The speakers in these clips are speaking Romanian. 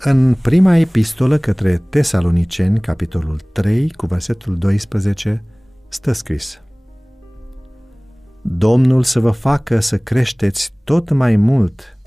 În prima epistolă către Tesaloniceni, capitolul 3, cu versetul 12, stă scris Domnul să vă facă să creșteți tot mai mult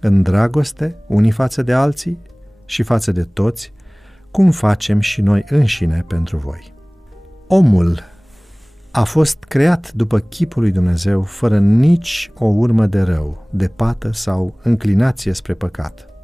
în dragoste unii față de alții și față de toți, cum facem și noi înșine pentru voi. Omul a fost creat după chipul lui Dumnezeu, fără nici o urmă de rău, de pată sau înclinație spre păcat.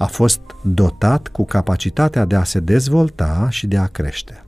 A fost dotat cu capacitatea de a se dezvolta și de a crește.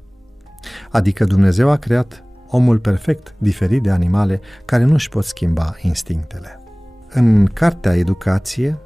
Adică Dumnezeu a creat omul perfect, diferit de animale care nu își pot schimba instinctele. În cartea Educație,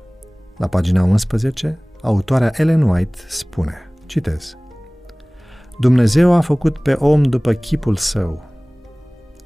la pagina 11, autoarea Ellen White spune, citez, Dumnezeu a făcut pe om după chipul său,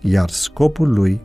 iar scopul lui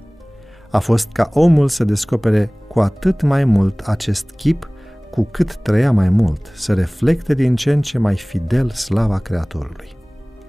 a fost ca omul să descopere cu atât mai mult acest chip cu cât trăia mai mult, să reflecte din ce în ce mai fidel slava Creatorului.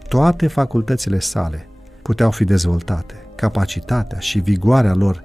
Toate facultățile sale puteau fi dezvoltate, capacitatea și vigoarea lor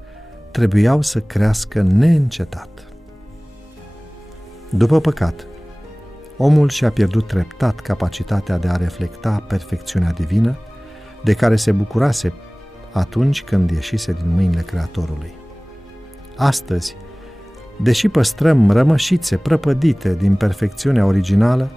trebuiau să crească neîncetat. După păcat, omul și-a pierdut treptat capacitatea de a reflecta perfecțiunea divină de care se bucurase atunci când ieșise din mâinile Creatorului. Astăzi, deși păstrăm rămășițe prăpădite din perfecțiunea originală,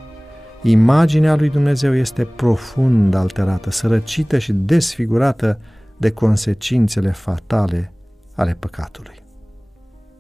imaginea lui Dumnezeu este profund alterată, sărăcită și desfigurată de consecințele fatale ale păcatului.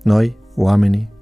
Noi, oamenii,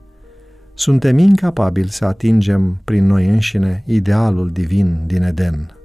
suntem incapabili să atingem prin noi înșine idealul divin din Eden.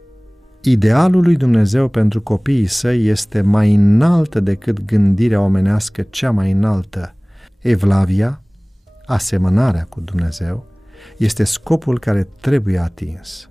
Idealul lui Dumnezeu pentru copiii săi este mai înaltă decât gândirea omenească cea mai înaltă. Evlavia, asemănarea cu Dumnezeu, este scopul care trebuie atins.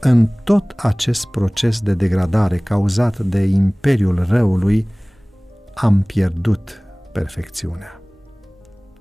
În tot acest proces de degradare cauzat de imperiul răului, am pierdut perfecțiunea.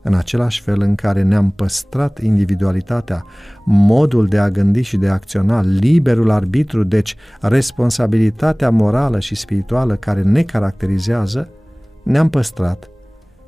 În același fel în care ne-am păstrat individualitatea, modul de a gândi și de a acționa, liberul arbitru, deci responsabilitatea morală și spirituală care ne caracterizează, ne-am păstrat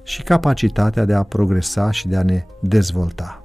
și capacitatea de a progresa și de a ne dezvolta.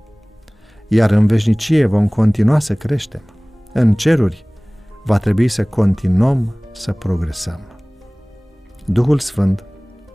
Iar în veșnicie vom continua să creștem. În ceruri va trebui să continuăm să progresăm. Duhul Sfânt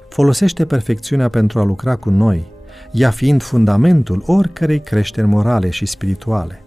folosește perfecțiunea pentru a lucra cu noi, ea fiind fundamentul oricărei creșteri morale și spirituale.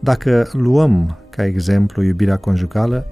Dacă luăm ca exemplu iubirea conjugală,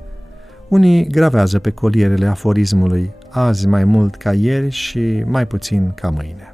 unii gravează pe colierele aforismului azi mai mult ca ieri și mai puțin ca mâine.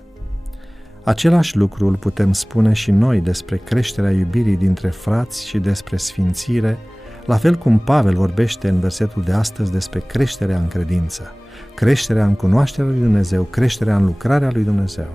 Același lucru îl putem spune și noi despre creșterea iubirii dintre frați și despre sfințire, la fel cum Pavel vorbește în versetul de astăzi despre creșterea în credință, creșterea în cunoașterea lui Dumnezeu, creșterea în lucrarea lui Dumnezeu.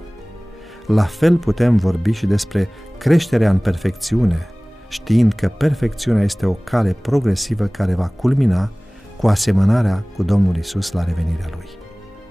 La fel putem vorbi și despre creșterea în perfecțiune, știind că perfecțiunea este o cale progresivă care va culmina cu asemănarea cu Domnul Isus la revenirea Lui.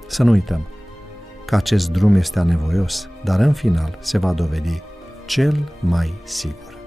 Să nu uităm că acest drum este anevoios, dar în final se va dovedi cel mai sigur.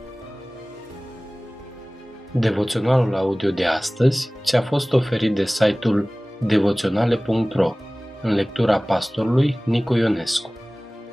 Devoționalul audio de astăzi ți-a fost oferit de site-ul devoționale.ro în lectura pastorului Nicu Ionescu.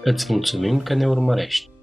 Îți mulțumim că ne urmărești!